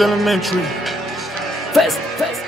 Elementary. Fest, fest,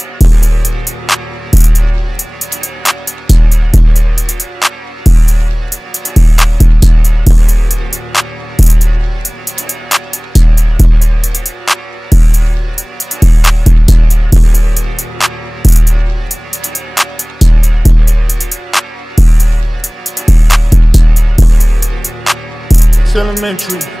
elementary.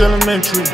Elementary.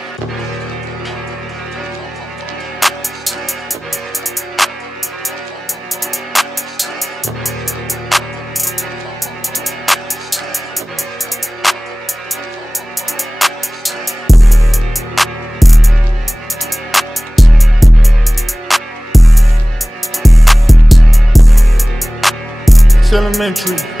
Elementary.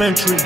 Elementary.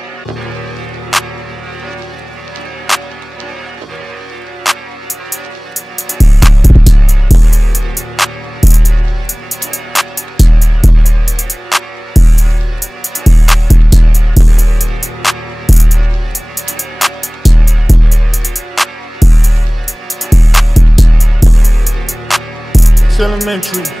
Elementary.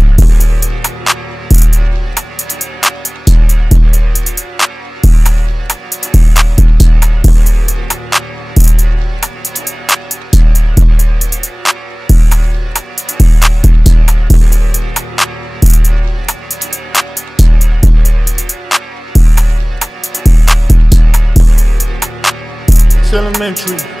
elementary.